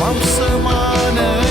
Mamsımane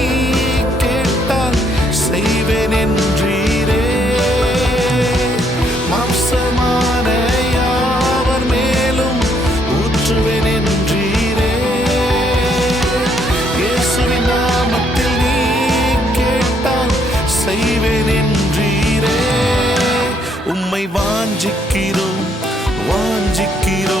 tranquilo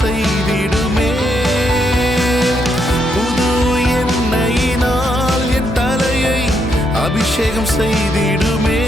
செய்திடுமே. புது எண்ணெயினால் என் தலையை அபிஷேகம் செய்திடுமே.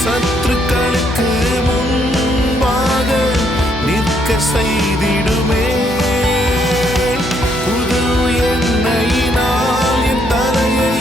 சத்துருக்களுக்கு முன்பாக நிற்க செய்திடுமே. புது எண்ணெயினால் என் தலையை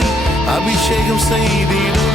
அபிஷேகம் செய்திடும்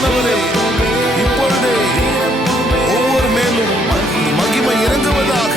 ஊற்றுவேன் இப்பொழுதே ஒவ்வொரு மேலும் மகிமை இறங்குவதாக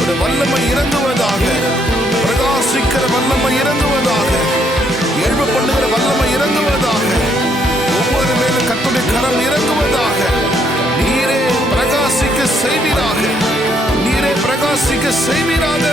ஒரு வல்லமை இறங்குவதாக பிரகாசிக்கிற வல்லமை இறங்குவதாக எழுப பண்ணுகிற வல்லமை இறங்குவதாக ஒவ்வொரு மேலும் கட்டுரை கரம் இறங்குவதாக நீரே பிரகாசிக்க செய்வீராக நீரே பிரகாசிக்க செய்வீராக.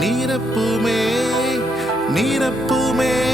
நீரப்புமே நீரப்புமே.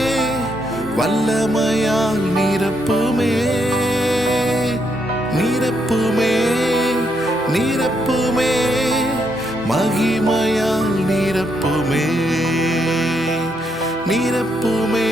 வல்லமையால் நிரப்புமே நிரப்புமே நிரப்புமே மகிமையால் நிரப்புமே நிரப்புமே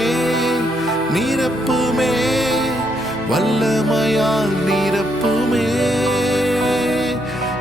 நிரப்புமே வல்லமையால் நிரப்புமே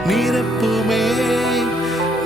நிரப்புமே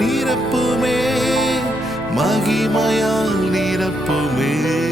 நிரப்புமே மகிமையால் நிரப்புமே.